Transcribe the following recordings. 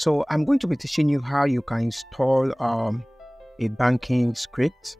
So I'm going to be teaching you how you can install um, a banking script,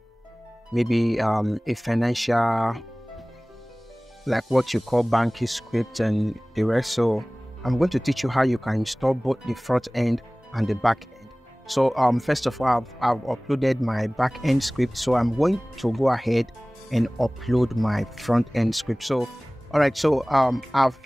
maybe um, a financial, like what you call banking script and the rest. So I'm going to teach you how you can install both the front end and the back end. So um, first of all, I've, I've uploaded my back end script. So I'm going to go ahead and upload my front end script. So, all right, so um, I've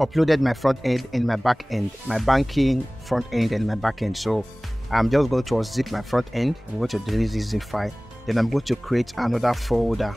uploaded my front end and my back end, my banking front end and my back end. So I'm just going to zip my front end. I'm going to delete this zip file. Then I'm going to create another folder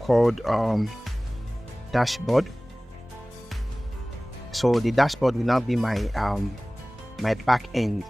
called um, dashboard. So the dashboard will now be my um, my back end,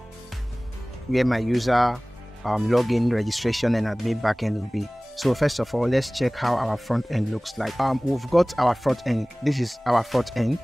where my user um, login, registration, and admin backend will be. So first of all, let's check how our front end looks like. Um, we've got our front end. This is our front end.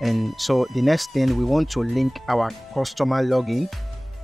And so the next thing we want to link our customer login.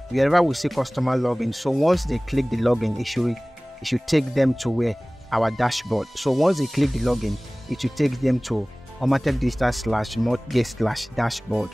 Wherever we see customer login, so once they click the login, it should it should take them to where our dashboard. So once they click the login, it should take them to Omateq Digital slash mortgage slash dashboard.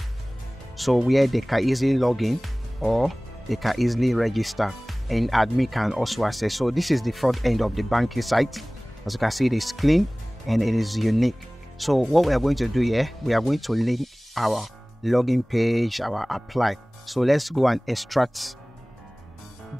So where they can easily log in or they can easily register and admin can also access. So this is the front end of the banking site. As you can see, it is clean and it is unique. So what we are going to do here, we are going to link our login page, our apply. So let's go and extract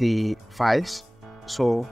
the files. So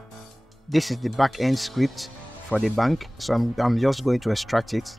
this is the backend script for the bank. So I'm, I'm just going to extract it.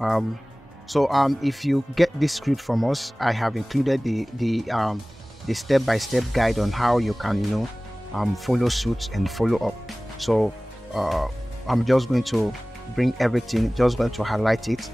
Um, so um, if you get this script from us, I have included the the um, the step-by-step -step guide on how you can you know um, follow suit and follow up. So uh, I'm just going to bring everything, just going to highlight it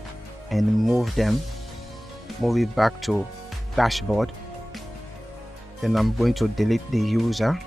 and move them, move it back to dashboard. Then I'm going to delete the user.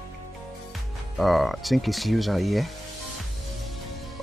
Uh, I think it's user here.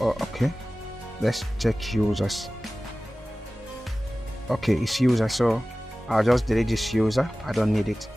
Oh, okay. Let's check users. Okay, it's user. So I'll just delete this user. I don't need it.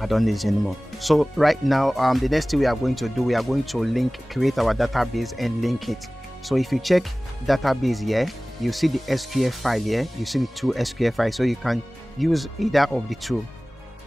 I don't need it anymore. So right now, um, the next thing we are going to do, we are going to link, create our database and link it. So if you check database here, you see the SQL file here, you see the two SQL files. So you can use either of the two.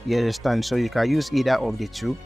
You understand? So you can use either of the two.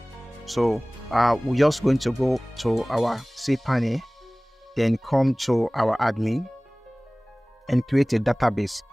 So uh, we're just going to go to our cPanel, then come to our admin and create a database.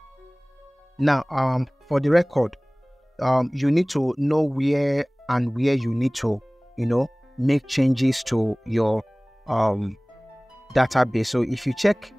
Now, um, for the record, um, you need to know where and where you need to, you know, make changes to your um, database. So if you check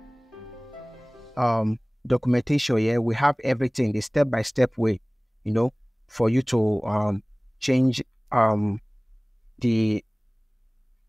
um, documentation here, we have everything, the step-by-step way, you know, for you to um, change um, the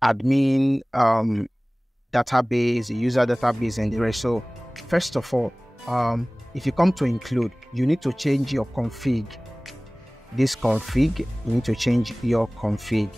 admin um, database, the user database, and the rest. So first of all, um, if you come to include, you need to change your config. This config, you need to change your config.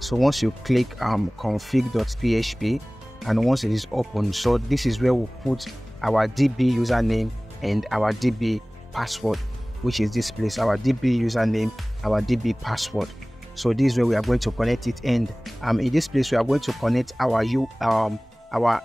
So once you click um, config.php, and once it is open. So this is where we put our db username and our db password which is this place. Our db username our db password. So this is where we are going to connect it. And um, in this place we are going to connect our u um, our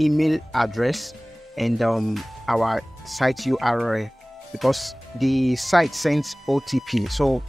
email address and um, our site url because the site sends otp so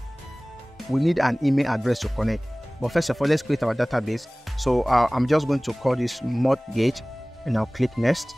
we need an email address to connect. But first of all, let's create our database. So uh, I'm just going to call this mortgage and I'll click next.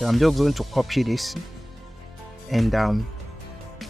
I'm just going to copy this and um,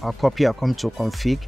I'll copy, I'll come to config,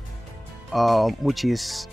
uh, which is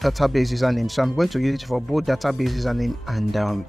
database username. So I'm going to use it for both database username and um,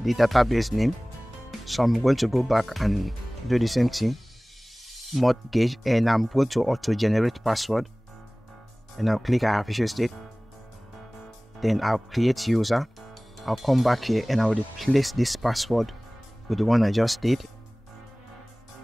the database name. So I'm going to go back and do the same thing, mortgage, and I'm going to auto generate password and I'll click I have official state. Then I'll create user. I'll come back here and I'll replace this password with the one I just did.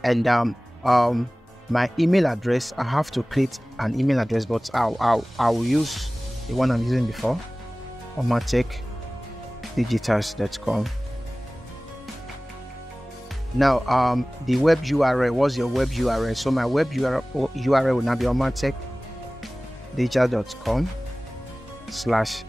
And um, um, my email address, I have to create an email address, but I'll, I'll, I'll use the one I'm using before, omateqdigitals.com. Now, um, the web URL was your web URL. So my web URL, URL will now be omateq digital.com slash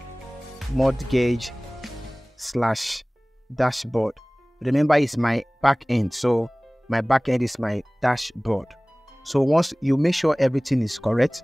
mortgage slash dashboard. Remember, it's my back end. So my backend is my dashboard. So once you make sure everything is correct,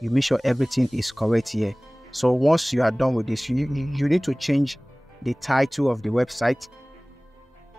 you make sure everything is correct here. So once you are done with this, you, you need to change the title of the website.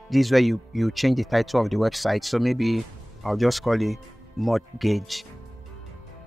This is where you, you change the title of the website. So maybe I'll just call it mortgage.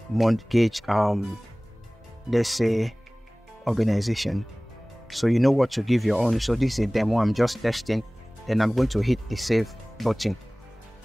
Mortgage, um, let's say organization. So you know what to give your own. So this is a demo. Oh, I'm just testing. Then I'm going to hit the save button.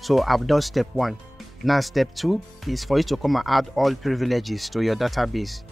So I've done step one. Now step two is for you to come and add all privileges to your database.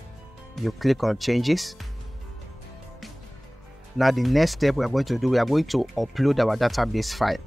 You click on changes. Now the next step we are going to do, we are going to upload our database file.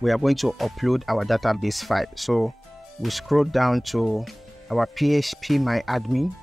We are going to upload our database file. So we scroll down to our phpMyAdmin.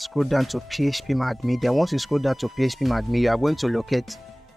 Scroll down to PHP Admin. Then once you scroll down to phpMyAdmin, you are going to locate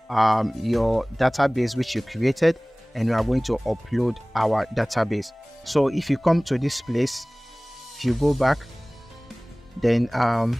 um, your database which you created and we are going to upload our database. So if you come to this place, if you go back, then um,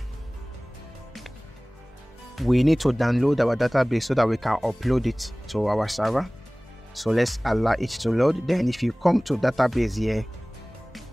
we need to download our database so that we can upload it to our server. So let's allow it to load. Then if you come to database here,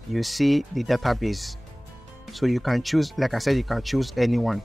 you see the database. So you can choose, like I said, you can choose anyone.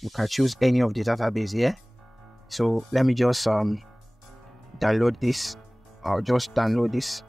You can choose any of the database here. So let me just um, download this I'll just download this.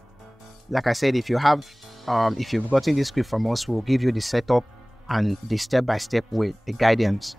Like I said, if you have, um, if you've gotten this script from us, we'll give you the setup and the step-by-step way, the guidance.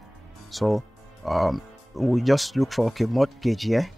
So um, we just look for okay mortgage here.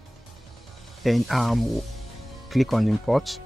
Then um, click on import.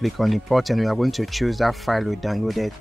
Click on import, and we are going to choose that file we downloaded.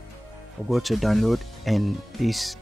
We'll go to download and this.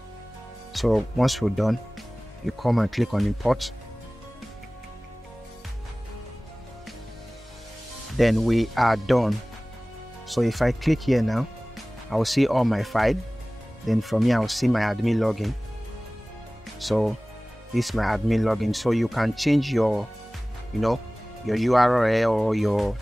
So once we're done, you come and click on import. Then we are done. So if i click here now i'll see all my file. Then from here i'll see my admin login. So this is my admin login. So you can change your you know your url or your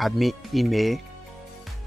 admin email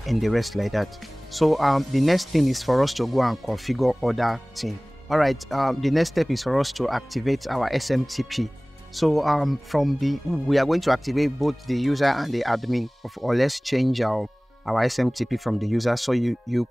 and the rest like that so um, the next thing is for us to go and configure other thing all right um, the next step is for us to activate our smtp so um, from the we are going to activate both the user and the admin, of, or let's change our our SMTP from the user. So you you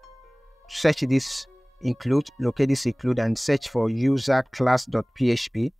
search this include, locate this include, and search for user class.php.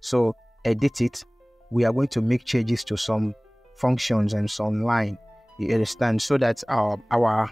So edit it. We are going to make changes to some functions and some line. You understand? So that our our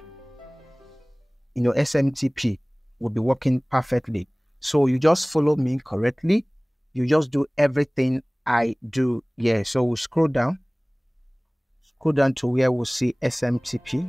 you know SMTP will be working perfectly. So you just follow me correctly. You just do everything I do. Yeah, so we'll scroll down. Scroll down to where we'll see SMTP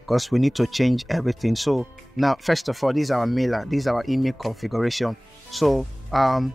because we need to change everything. So now, first of all, this is our mailer. This is our email configuration. So um,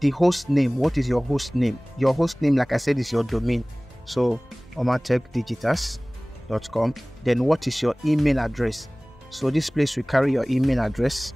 the host name. What is your host name? Your host name, like I said, is your domain. So omateqdigitals.com. Then what is your email address? So this place will carry your email address.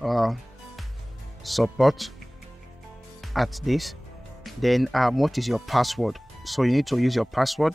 Uh, support at this then um, what is your password so you need to use your password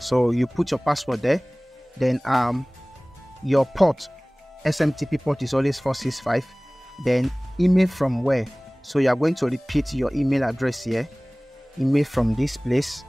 so you put your password there then um, your port smtp port is always 465 then email from where so you are going to repeat your email address here. Email from this place.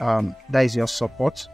Um, that is your support.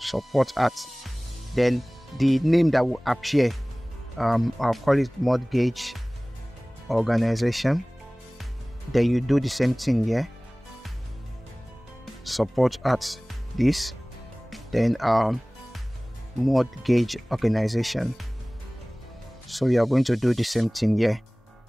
Support at. Then the name that will appear um, i'll call it mortgage organization. Then you do the same thing here. Support at this. Then um mortgage organization. So you are going to do the same thing here.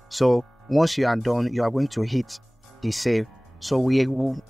So once you are done you are going to hit the save. So we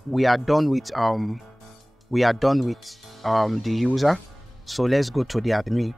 we are done with um we are done with um the user. So let's go to the admin.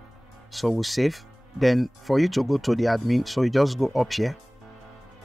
So we save. Then for you to go to the admin so you just go up here.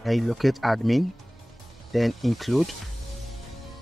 And you locate admin. Then include.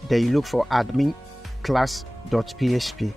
Then you look for admin class.php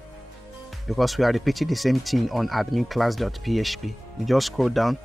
because we are repeating the same thing on admin class.php you just scroll down.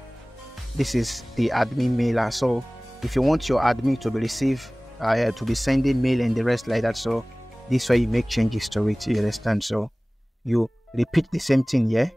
This is the admin mailer. So if you want your admin to be receive uh, to be sending mail and the rest like that so this way you make changes to it you understand? So you repeat the same thing here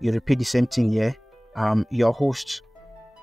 you repeat the same thing here um, your host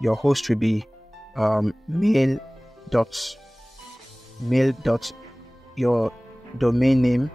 your host will be um, mail dot mail dot your domain name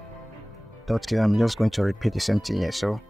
dot i'm just going to repeat the same thing here so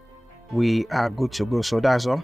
we are good to go. So that's all.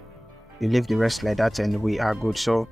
You leave the rest like that and we are good. So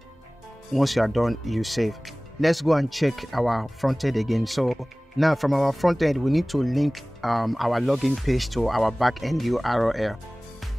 once you are done you save. Let's go and check our front end again. So now from our front end we need to link um, our login page to our back end url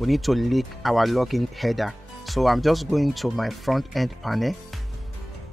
we need to link our login header. So i'm just going to my front end panel.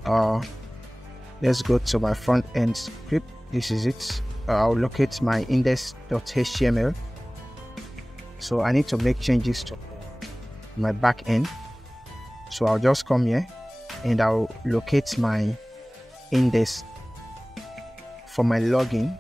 Uh let's go to my front end script. This is it. Uh, i'll locate my index.html so i need to make changes to my back end. So i'll just come here and i'll locate my index for my login.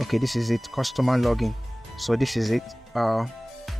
Okay this is it customer login. So this is it. Uh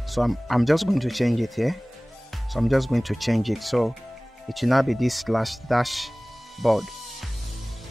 so i'm, I'm just going to change it here. So i'm just going to change it. So it should now be this slash dashboard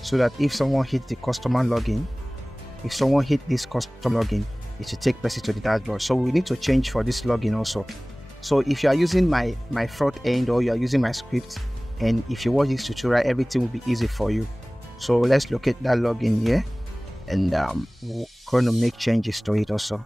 so that if someone hits the customer login if someone hit this customer login it should take person to the dashboard. So we need to change for this login also. So if you are using my my front end or you are using my script and if you watch this tutorial everything will be easy for you. So let's look at that login here. And um, we're going to make changes to it also.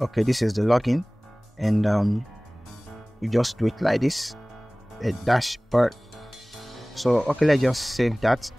Okay this is the login. And um, you just do it like this. A dashboard. So okay let's just save that.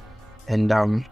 And um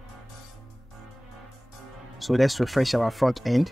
so let's refresh our front end.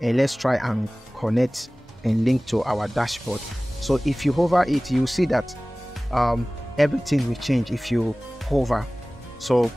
And let's try and connect and link to our dashboard. So if you hover it you see that um, everything will change if you hover. So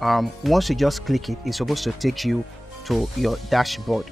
um, once you just click it it's supposed to take you to your dashboard.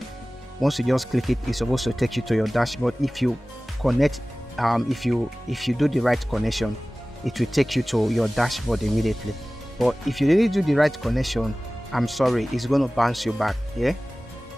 Once you just click it it's supposed to take you to your dashboard. If you connect um, if you if you do the right connection it will take you to your dashboard immediately. But if you really do the right connection i'm sorry it's going to bounce you back yeah?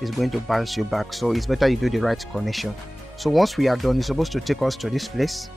It's going to bounce you back. So it's better you do the right connection. So once we are done it's supposed to take us to this place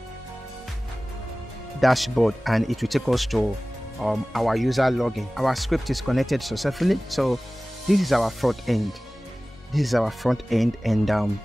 dashboard and it will take us to um, our user login. Our script is connected successfully. So this is our front end. This is our front end and um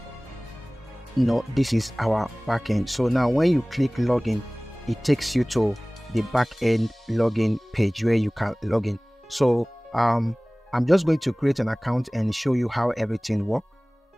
no this is our back end. So now when you click login it takes you to the back end login page where you can log in so um i'm just going to create an account and show you how everything works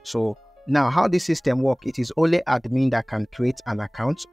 so now how this system work it is only admin that can create an account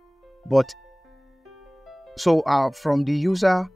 but so uh from the user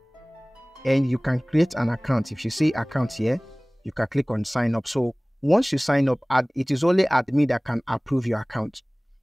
and you can create an account. If you see account here you can click on sign up. So once you sign up it is only admin that can approve your account.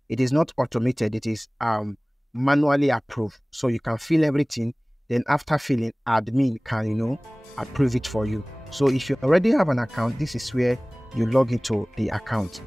It is not automated. It is um manually approved. So you can fill everything. Then after filling admin can you know approve it for you. So if you already have an account this is where you log into the account.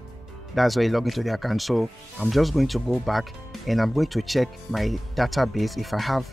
That's where you log into the account. So i'm just going to go back and i'm going to check my database. If i have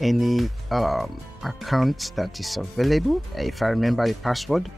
any um, account that is available if i remember the password.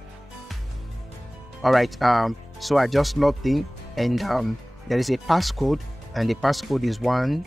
All right um so i just logged in and um there is a passcode and the passcode is one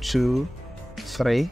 two three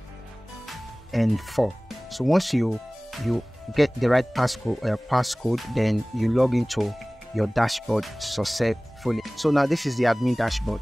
and four. So once you you get the right passcode uh, passcode then you log into your dashboard successfully. So now this is the admin dashboard.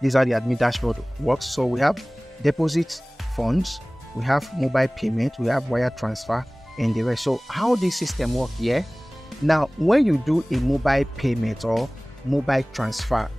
These are the admin dashboard works. So we have deposit funds we have mobile payment we have wire transfer and the rest. So how this system work here? Now when you do a mobile payment or mobile transfer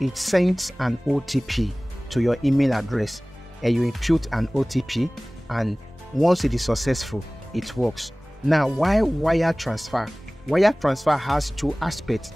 it sends an otp to your email address and you input an otp and once it is successful it works. Now why wire transfer? Wire transfer has two aspects.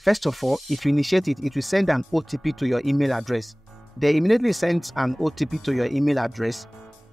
First of all if you initiate it it will send an otp to your email address they immediately send an otp to your email address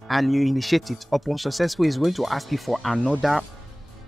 and you initiate it. Upon successful is going to ask you for another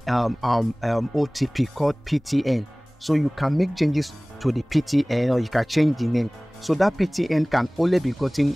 um, um, um, otp called ptn so you can make changes to the ptn or you can change the name. So that ptn can only be gotten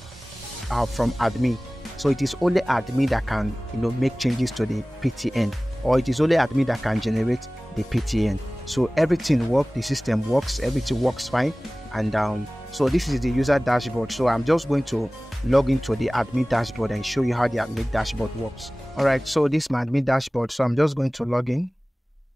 uh, from admin. So it is only admin that can you know make changes to the ptn or it is only admin that can generate the ptn so everything works the system works everything works fine and um, so this is the user dashboard so i'm just going to log into the admin dashboard and show you how the admin dashboard works all right so this is my admin dashboard so i'm just going to log in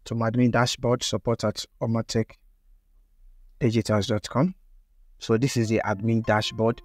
to my admin dashboard support at omateqdigitals.com so this is the admin dashboard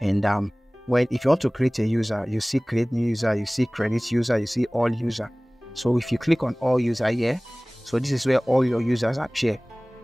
and um when if you want to create a user, you see create new user, you see credit user, you see all user. So if you click on all user here, so this is where all your users appear.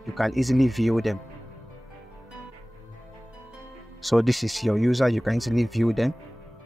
You can easily view them. So this is your user, you can easily view them.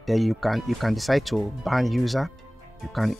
Then you can you can decide to ban user, you can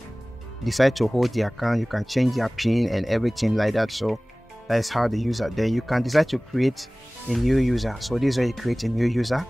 decide to hold the account, you can change their pin and everything like that. So that's how the user then you can decide to create a new user. So this is where you create a new user.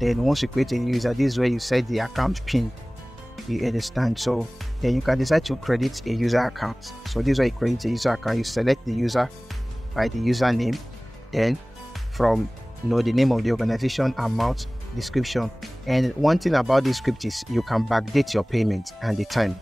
Then once you create a new user, this is where you set the account pin. You understand? So then you can decide to credit a user account. So this is where you create a user account. You select the user by the username. Then from know the name of the organization, amount, description. And one thing about this script is you can backdate your payment and the time.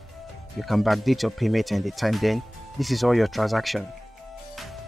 You can backdate your payment and the time. Then this is all your transaction.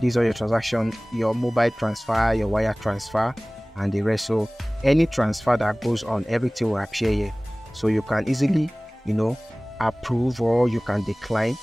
These are your transaction, your mobile transfer, your wire transfer, and the rest. So any transfer that goes on, everything will appear here. So you can easily, you know, approve or you can decline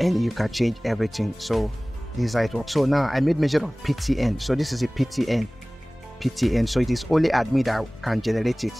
and you can change everything. So it works. So now I made measure of PTN. So this is a PTN. PTN. So it is only admin that can generate it.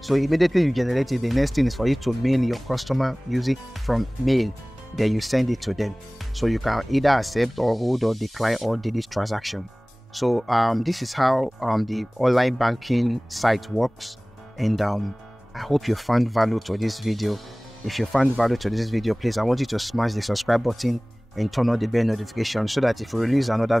So immediately you generate it, the next thing is for you to mail your customer music from mail. Then you send it to them. So you can either accept or hold or decline or delete transaction. So um, this is how um, the online banking site works. And um, I hope you found value to this video. If you found value to this video, please, I want you to smash the subscribe button and turn on the bell notification so that if we release another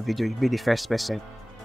video, you'll be the first person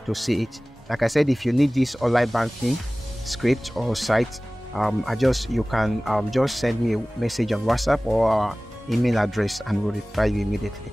to see it. Like I said, if you need this online banking script or site, um, I just you can um, just send me a message on WhatsApp or email address and we'll reply you immediately.